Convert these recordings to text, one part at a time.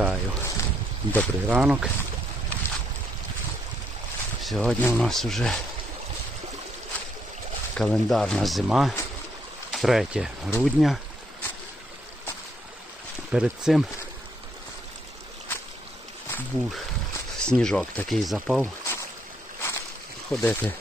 Вітаю. Добрий ранок. Сьогодні у нас уже календарна зима, 3 грудня. Перед цим був сніжок такий запав. Ходити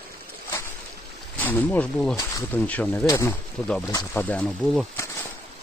не мож було, бо то нічого не видно, то добре западено було.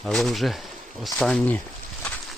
Але вже останні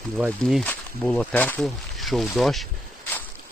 два дні було тепло, йшов дощ,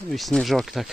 ну і сніжок так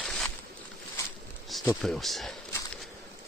стопився.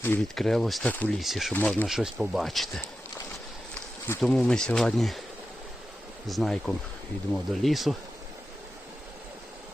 І відкрилось так у лісі, що можна щось побачити. І тому ми сьогодні з Найком йдемо до лісу.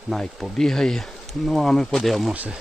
Найк побігає, ну а ми подивимося,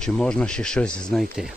чи можна ще щось знайти.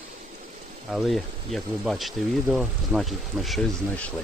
Але як ви бачите відео, значить ми щось знайшли.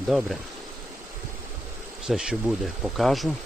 Добре. Все, що буде, покажу.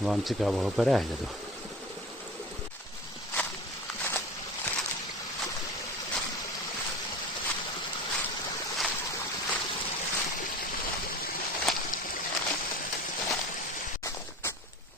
Вам цікавого перегляду.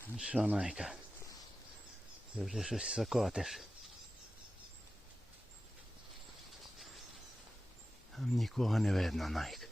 Ну що, Найка? Ти вже щось закотиш. Там нікого не видно, Найк.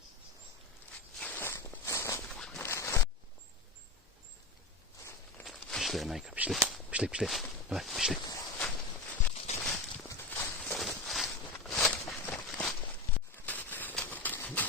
Пішли, Найка, пішли. Пішли, пішли. Давай, пішли.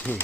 Ей.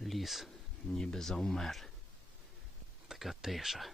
Ліс ніби завмер. Така тиша.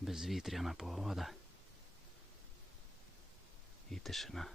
Безвітряна погода. І тишина.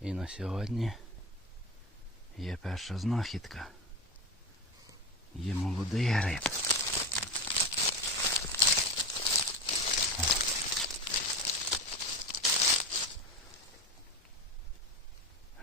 І на сьогодні є перша знахідка. Є молодий гриб.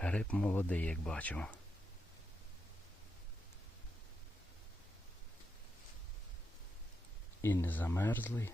Гриб молодий, як бачимо. І не замерзлий.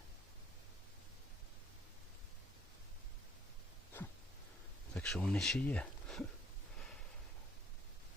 Так що вони ще є.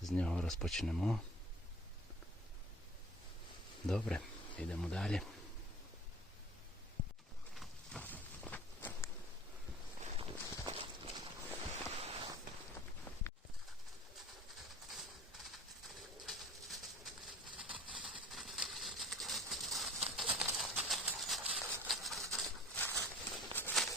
З нього розпочнемо. Добре, йдемо далі.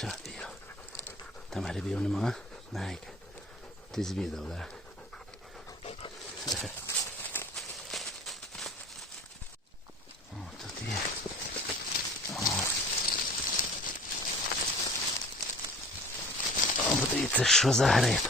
Що ти? йо? Там грибів нема? Найка. Ти звідав, да? О, тут є. О. О, що за гриб.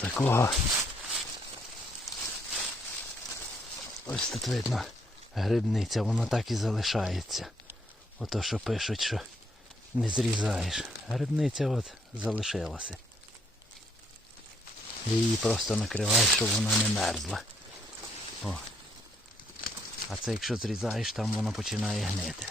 Такого. Ось тут видно грибниця, воно так і залишається. Ото що пишуть, що не зрізаєш. Грибниця от залишилася. І її просто накриваєш, щоб вона не мерзла. О. А це якщо зрізаєш, там воно починає гнити.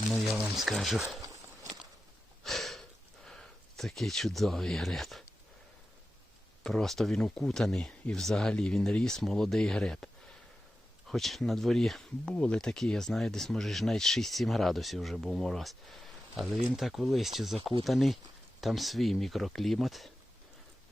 Ну я вам скажу. Такий чудовий гриб. Просто він укутаний і взагалі він ріс молодий гриб. Хоч на дворі були такі, я знаю, десь може навіть 6-7 градусів вже був мороз. Але він так в листі закутаний, там свій мікроклімат.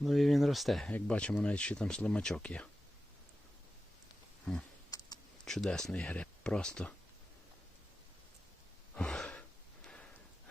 Ну і він росте, як бачимо, навіть ще там слимачок є. Чудесний гриб, просто.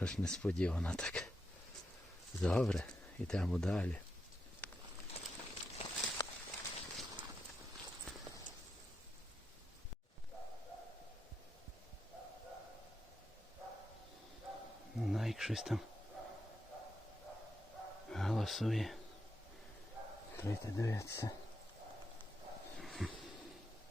Аж несподівано так. Добре, йдемо далі. Найк щось там голосує. Давайте дивитися.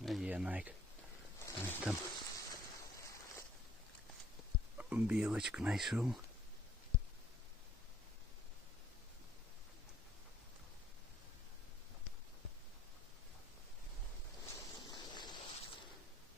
Є найк. Там білочку знайшов.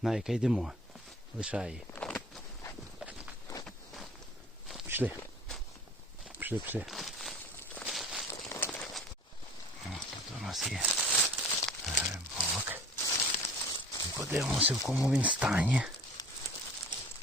Найка, йдемо. Лишай її. Пішли. Пішли, пішли. Тут у нас є грибок. Подивимося, в кому він стані.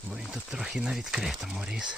Бо він тут трохи на відкритому ріс.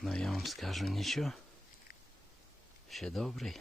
Ну я вам скажу нічого. Ще добрий.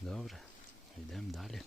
Добре, йдемо далі.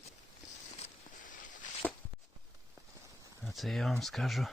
А це я вам скажу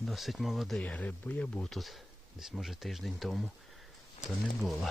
досить молодий гриб, бо я був тут десь може тиждень тому, то не було.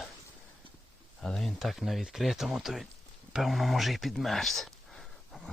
Але він так на відкритому, то він, певно може і підмерз.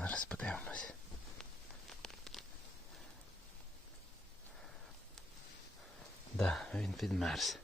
Зараз подивимось. Да, він підмерз.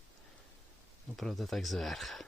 Ну, правда, так зверху.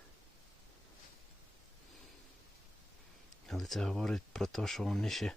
Але це говорить про те, що вони ще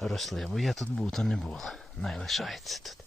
росли. Бо я тут був, то не було. Най лишається тут.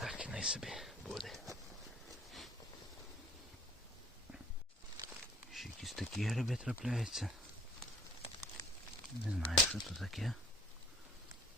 Так і най собі буде. Ще якісь такі гриби трапляються. Не знаю, що це таке.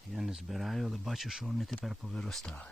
Я не збираю, але бачу, що вони тепер повиростали.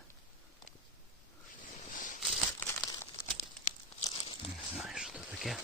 Не знаю, що це таке.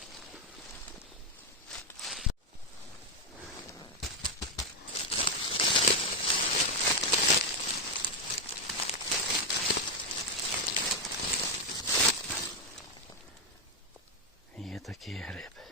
Є такий гриб.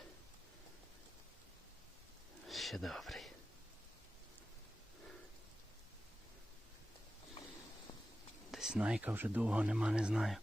Ще добрий. Десь найка вже довго нема, не знаю.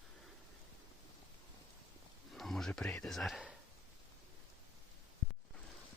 Ну, може прийде зараз.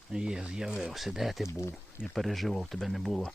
Є, з'явився, де ти був? Я переживав, тебе не було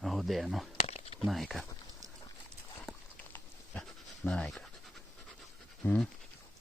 годину. Найка. Найка. М?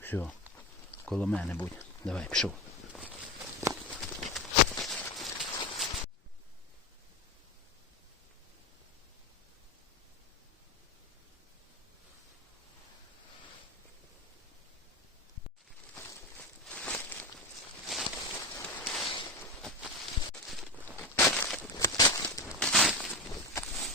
Все. Коло мене будь. Давай, пішов.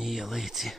Ялиці.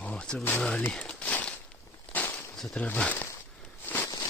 О, це взагалі. Це треба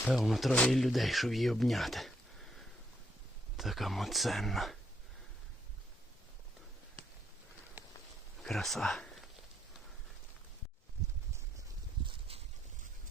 певно троє людей, щоб її обняти. Така моценна. Краса.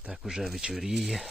Так уже вечоріє.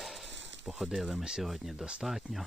Походили ми сьогодні достатньо.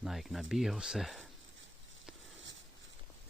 Найк набігався.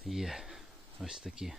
Є ось такі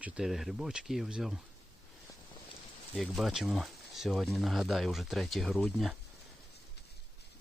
чотири грибочки я взяв. Як бачимо, сьогодні нагадаю вже 3 грудня.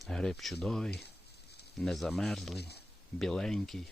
Гриб чудовий, не замерзлий, біленький.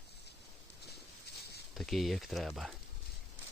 Такий як треба.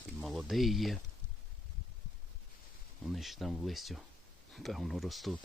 І молодий є. Вони ще там в листю, певно, ростуть.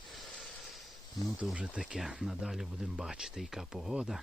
Ну то вже таке. Надалі будемо бачити, яка погода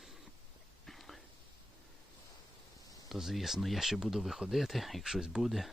то звісно я ще буду виходити, як щось буде,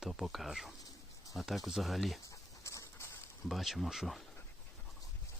то покажу. А так взагалі бачимо, що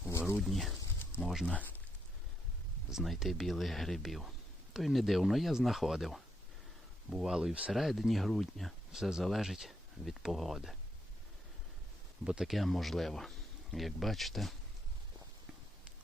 в грудні можна знайти білих грибів. То й не дивно, я знаходив. Бувало і всередині грудня, все залежить від погоди. Бо таке можливо. Як бачите,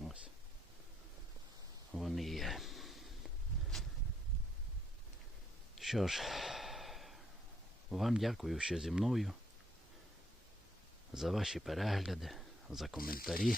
ось вони є. Що ж, вам дякую, що зі мною. за ваші перегляди, за коментарі.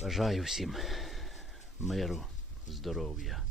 Бажаю всім миру, здоров'я,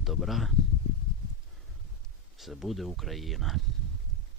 добра. Все буде Україна.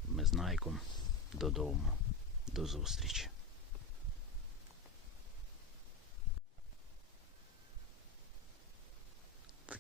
Ми з Найком додому. До зустрічі.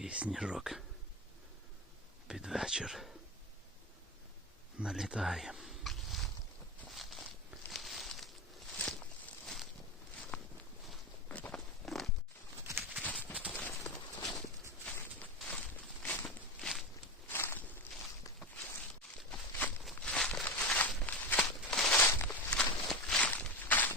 Такий сніжок під вечір налітає.